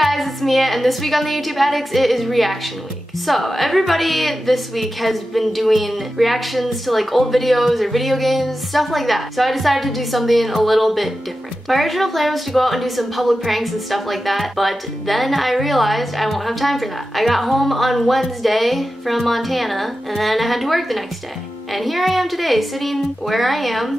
guys, it's Mia, and this week on the YouTube Addicts, it is reaction week. So, everybody this week has been doing reactions to like old videos or video games, stuff like that. So I decided to do something a little bit different. My original plan was to go out and do some public pranks and stuff like that, but then I realized I won't have time for that. I got home on Wednesday from Montana, and then I had to work the next day. And here I am today, sitting where I am,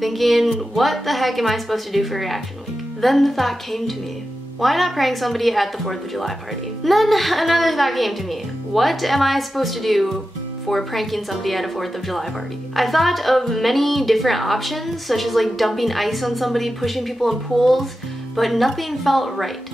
thinking, what the heck am I supposed to do for reaction week? Then the thought came to me, why not prank somebody at the 4th of July party? And then another thought came to me. What am I supposed to do for pranking somebody at a 4th of July party? I thought of many different options, such as like dumping ice on somebody, pushing people in pools, but nothing felt right.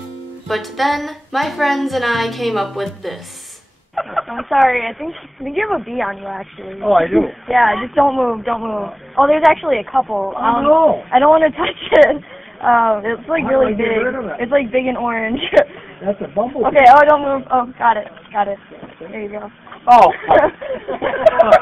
But then my friends and I came up with this. I'm sorry, I think, I think you have a bee on you actually. Oh, I do. Yeah, just don't move, don't move. Oh, there's actually a couple. Oh, Um, no. I don't want to touch it. Um, it's like How really big. rid of it? It's like big and orange. That's a bumblebee. okay, oh, don't move. Oh, got it, got it. There you go. Oh.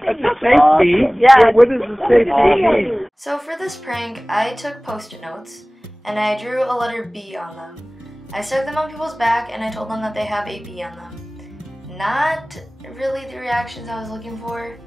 That's a safety. Yeah. What is the safety? So for this prank, I took post-it notes and I drew a letter B on them. I stuck them on people's back and I told them that they have a B on them. Not really the reactions I was looking for,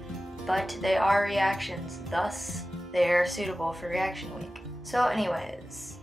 but they are reactions, thus they are suitable for reaction week. So anyways,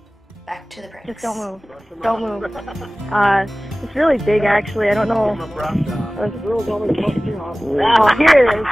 back to the pranks. Just don't move. Don't move. Uh, it's really big actually. I don't know. Oh, here it is.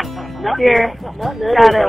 Here. Got it.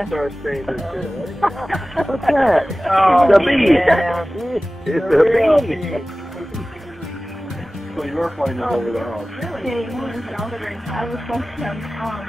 What's that? Oh, the bee. It's a bee. So you're finding it over the house.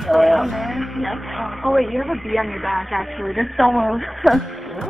Oh, oh wait, you have a bee on your back actually. Just don't move.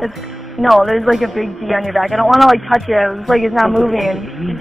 it's, no, there's like a big bee on your back. I don't want to like touch it. It's like it's not moving.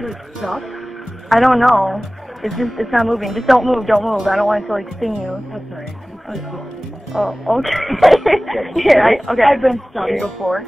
I don't know. It's just it's not moving. Just don't move. Don't move. I don't want it to like sting you. That's right. Oh, okay. Here, I, okay. I've been stung before.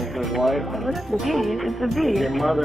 And his wife, What is the bee? It's a bee. your mother.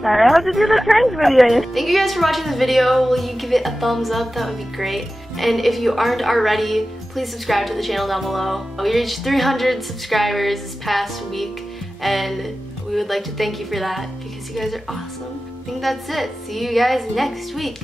Sorry, I have to do the trends video. Thank you guys for watching this video. Will you give it a thumbs up? That would be great. And if you aren't already, please subscribe to the channel down below. We reached 300 subscribers this past week and we would like to thank you for that because you guys are awesome. I think that's it. See you guys next week.